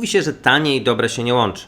Mówi się, że tanie i dobre się nie łączy.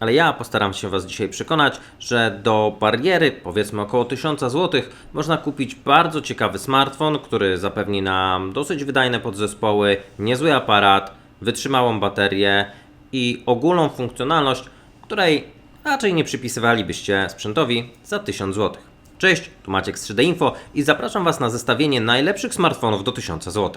Ale ja postaram się Was dzisiaj przekonać, że do bariery, powiedzmy około 1000 zł, można kupić bardzo ciekawy smartfon, który zapewni nam dosyć wydajne podzespoły, niezły aparat, wytrzymałą baterię i ogólną funkcjonalność, której raczej nie przypisywalibyście sprzętowi za 1000 zł. Cześć, tu Maciek z 3D Info i zapraszam Was na zestawienie najlepszych smartfonów do 1000 zł.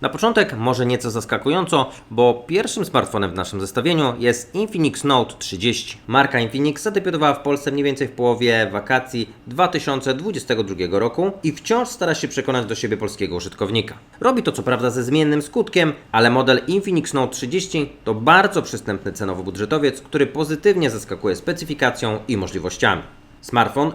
Na początek może nieco zaskakująco, bo pierwszym smartfonem w naszym zestawieniu jest Infinix Note 30. Marka Infinix zadebiutowała w Polsce mniej więcej w połowie wakacji 2022 roku i wciąż stara się przekonać do siebie polskiego użytkownika. Robi to co prawda ze zmiennym skutkiem, ale model Infinix Note 30 to bardzo przystępny cenowo budżetowiec, który pozytywnie zaskakuje specyfikacją i możliwościami. Smartfon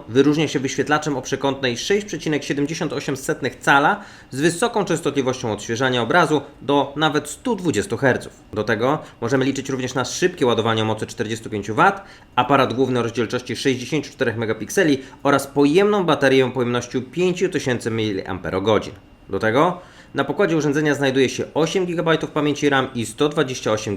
wyróżnia się wyświetlaczem o przekątnej 6,78 cala z wysoką częstotliwością odświeżania obrazu do nawet 120 Hz. Do tego możemy liczyć również na szybkie ładowanie o mocy 45 W, aparat główny o rozdzielczości 64 megapikseli oraz pojemną baterię o pojemnością 5000 mAh. Do tego na pokładzie urządzenia znajduje się 8 GB pamięci RAM i 128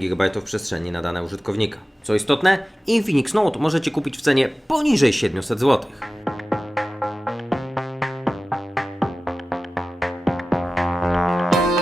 GB przestrzeni na dane użytkownika. Co istotne, Infinix Note możecie kupić w cenie poniżej 700 zł.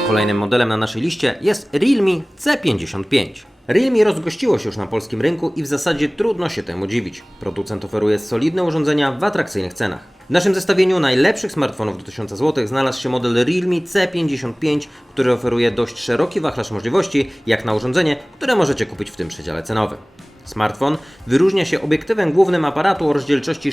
Kolejnym modelem na naszej liście jest Realme C55. Realme rozgościło się już na polskim rynku i w zasadzie trudno się temu dziwić. Producent oferuje solidne urządzenia w atrakcyjnych cenach. W naszym zestawieniu najlepszych smartfonów do 1000 zł znalazł się model Realme C55, który oferuje dość szeroki wachlarz możliwości, jak na urządzenie, które możecie kupić w tym przedziale cenowym. Smartfon wyróżnia się obiektywem głównym aparatu o rozdzielczości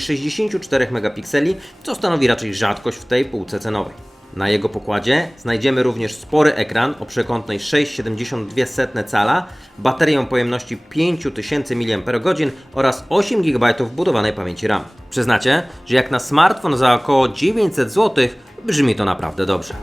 64 megapikseli, co stanowi raczej rzadkość w tej półce cenowej. Na jego pokładzie znajdziemy również spory ekran o przekątnej 6,72 cala, baterię pojemności 5000 mAh oraz 8 GB budowanej pamięci RAM. Przyznacie, że jak na smartfon za około 900 zł brzmi to naprawdę dobrze.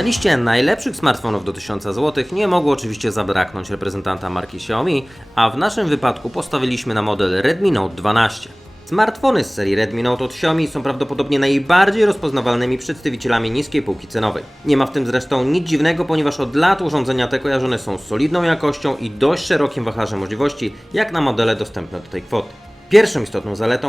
Na liście najlepszych smartfonów do 1000 zł nie mogło oczywiście zabraknąć reprezentanta marki Xiaomi, a w naszym wypadku postawiliśmy na model Redmi Note 12. Smartfony z serii Redmi Note od Xiaomi są prawdopodobnie najbardziej rozpoznawalnymi przedstawicielami niskiej półki cenowej. Nie ma w tym zresztą nic dziwnego, ponieważ od lat urządzenia te kojarzone są z solidną jakością i dość szerokim waharzem możliwości, jak na modele dostępne do tej kwoty. Pierwszą istotną zaletą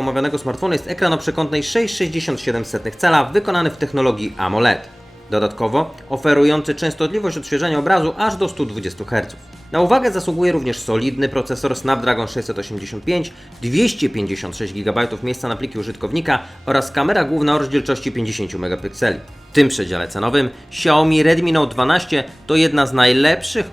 omawianego smartfonu jest ekran o przekątnej 6,67 cala wykonany w technologii AMOLED. Dodatkowo oferujący częstotliwość odświeżania obrazu aż do 120 Hz. Na uwagę zasługuje również solidny procesor Snapdragon 685, 256 GB miejsca na pliki użytkownika oraz kamera główna o rozdzielczości 50 megapikseli. W tym przedziale cenowym Xiaomi Redmi Note 12 to jedna z najlepszych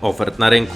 ofert na rynku.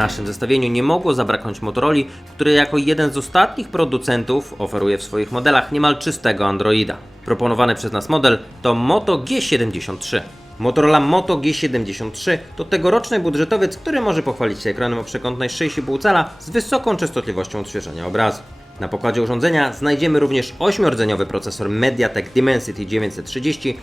Naszym zestawieniu nie mogło zabraknąć Motorola, który jako jeden z ostatnich producentów oferuje w swoich modelach niemal czystego Androida. Proponowany przez nas model to Moto G73. Motorola Moto G73 to tegoroczny budżetowiec, który może pochwalić się ekranem o przekątnej 6,5 cala z wysoką częstotliwością odświeżania obrazu. Na pokładzie urządzenia znajdziemy również 8-rdzeniowy procesor MediaTek Dimensity 930,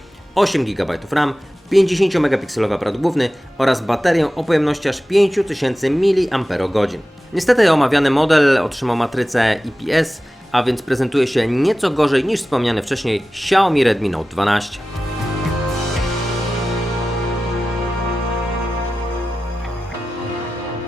8 GB RAM, 50 megapikselowy aparat główny oraz baterię o pojemności aż 5000 mAh. Niestety omawiany model otrzymał matrycę IPS, a więc prezentuje się nieco gorzej niż wspomniany wcześniej Xiaomi Redmi Note 12.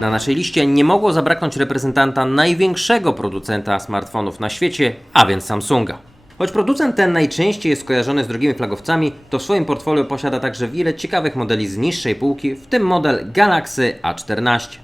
Na naszej liście nie mogło zabraknąć reprezentanta największego producenta smartfonów na świecie, a więc Samsunga. Choć producent ten najczęściej jest kojarzony z drogimi flagowcami, to w swoim portfolio posiada także wiele ciekawych modeli z niższej półki, w tym model Galaxy A14.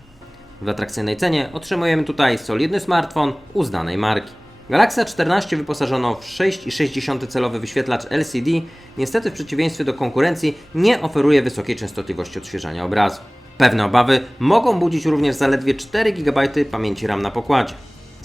W atrakcyjnej cenie otrzymujemy tutaj solidny smartfon uznanej marki. Galaxy A14 wyposażono w 6,6 celowy wyświetlacz LCD, niestety w przeciwieństwie do konkurencji nie oferuje wysokiej częstotliwości odświeżania obrazu. Pewne obawy mogą budzić również zaledwie 4 GB pamięci RAM na pokładzie.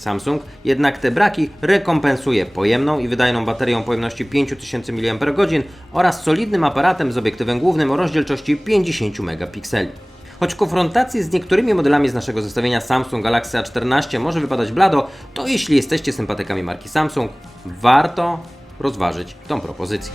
Samsung jednak te braki rekompensuje pojemną i wydajną baterią pojemności 5000 mAh oraz solidnym aparatem z obiektywem głównym o rozdzielczości 50 megapikseli. Choć konfrontacji z niektórymi modelami z naszego zestawienia Samsung Galaxy A14 może wypadać blado, to jeśli jesteście sympatykami marki Samsung, warto rozważyć tą propozycję.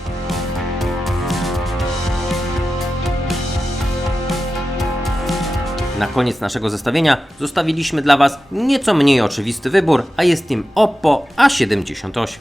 Na koniec naszego zestawienia zostawiliśmy dla Was nieco mniej oczywisty wybór, a jest nim Oppo A78.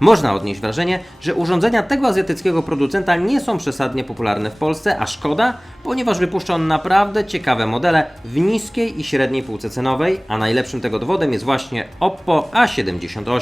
Można odnieść wrażenie, że urządzenia tego azjatyckiego producenta nie są przesadnie popularne w Polsce, a szkoda, ponieważ wypuszcza on naprawdę ciekawe modele w niskiej i średniej półce cenowej, a najlepszym tego dowodem jest właśnie Oppo A78.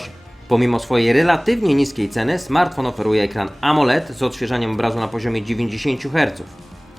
Pomimo swojej relatywnie niskiej ceny, smartfon oferuje ekran AMOLED z odświeżaniem obrazu na poziomie 90 Hz.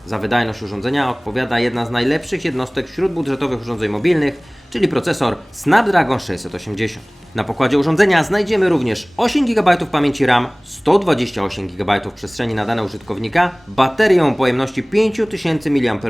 Za wydajność urządzenia odpowiada jedna z najlepszych jednostek wśród budżetowych urządzeń mobilnych, czyli procesor Snapdragon 680. Na pokładzie urządzenia znajdziemy również 8 GB pamięci RAM, 128 GB przestrzeni na dane użytkownika, baterię o pojemności 5000 mAh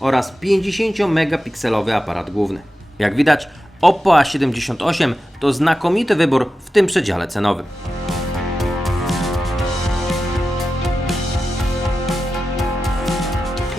oraz 50 megapikselowy aparat główny. Jak widać, Oppo A78 to znakomity wybór w tym przedziale cenowym.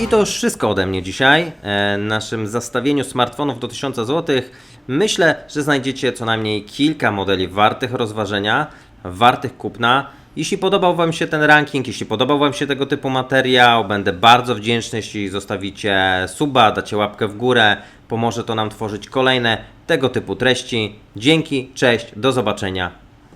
I to już wszystko ode mnie dzisiaj. E, naszym zastawieniu smartfonów do 1000 zł. Myślę, że znajdziecie co najmniej kilka modeli wartych rozważenia, wartych kupna. Jeśli podobał Wam się ten ranking, jeśli podobał Wam się tego typu materiał, będę bardzo wdzięczny, jeśli zostawicie suba, dacie łapkę w górę. Pomoże to nam tworzyć kolejne tego typu treści. Dzięki, cześć, do zobaczenia.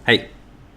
Hej!